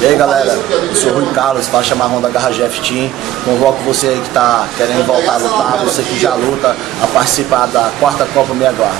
E aí galera, eu sou o Rui Carlos, faixa marrom da Garra Jeff Team. Convoco você aí que tá querendo voltar a lutar, você que já luta, a participar da quarta Copa Meia Guarda.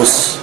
Os